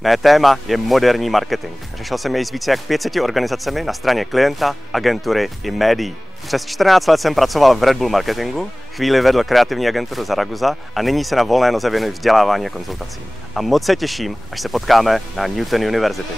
Mé téma je moderní marketing. Řešil jsem jej s více jak 500 organizacemi na straně klienta, agentury i médií. Přes 14 let jsem pracoval v Red Bull marketingu, chvíli vedl kreativní agenturu Zaragoza a nyní se na volné noze věnuji vzdělávání a konzultacím. A moc se těším, až se potkáme na Newton University.